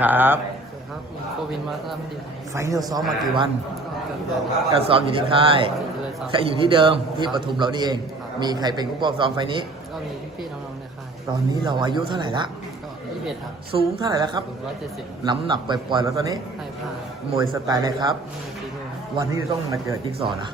ครับสวัสดีครับผมโควินมาตามดีครับไฟล์เราซ้อมมากี่วันก็เกิดเดือนการซ้อมอยู่ที่ค่ายเลยสามใครอยู่ที่เดิมที่ปทุมเรานี่เอง มีใครเป็นผู้ปกซ้อมไฟล์นี้ ก็มีพี่ๆน้องๆในค่ายตอนนี้เราอายุเท่าไหร่ละ ก็ยี่สิบเอ็ดครับสูงเท่าไหร่แล้วครับ ถึงร้อยเจ็ดสิบน้ำหนักปล่อยๆแล้วตอนนี้ให้ผ้ามวยสไตล์อะไรครับไม่มีฝีมือครับวันนี้ต้องมาเจอจิ๊กซอว์นะ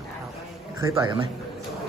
เคยต่อยกันไหม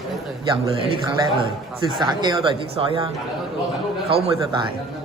ไม่เคยยังเลย อันนี้ครั้งแรกเลย ศึกษาเกมเอาต่อยจิ๊กซอว์ยัง ก็ดูครับเขามวยสไตล์ม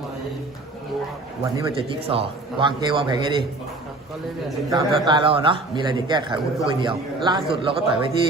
วยดูครับวันนี้มาเจอจิ๊กซอว์วางเกมวางแผนไงดีครับก็เรื่อยๆตามสไตล์เราอะเนาะมีอะไรจะแก้ไขอุ้นตัวเดียว ล่าสุดเราก็ต่อยไว้ที่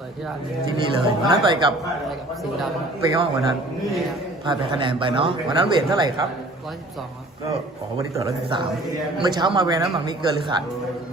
ต่อยที่ร้านนี้ที่นี่เลยวันนั้นต่อยกับไปกับสิงห์ดำเป็นไงบ้างวันนั้นพลาดไปคะแนนไปเนาะวันนั้นเวทเท่าไหร่ครับร้อยสิบสองครับก็อ๋อวันนี้ต่อร้อยสิบสามเมื่อเช้ามาเวรน้ำหนักนี้เกินหรือขาด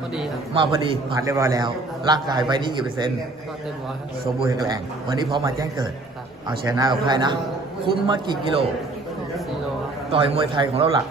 ก็ดีครับมาพอดีผ่านเรียบร้อยแล้วร่างกายไปนี่กี่เปอร์เซ็นต์ก็เต็มร้อยครับสมบูรณ์แข็งแรงวันนี้พร้อมมาแจ้งเกิด ครับเอาชนะกับใครนะ คุ้มมากี่กิโลซีโร่ครับ ต่อยมวยไทยของเราหลัก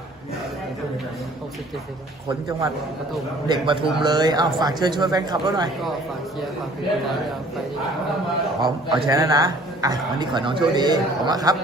หกสิบเจ็ดสิบครับ ขนจังหวัดปทุม เด็กปทุมเลยอ้าวฝากเชิญชวนแฟนคลับเราหน่อยก็ฝากเชียร์ฝากเป็นกำลังใจให้ไปดีครับพร้อมเอาชนะนะ อะ วันนี้ขอน้องโชคดีขอบคุณมากครับ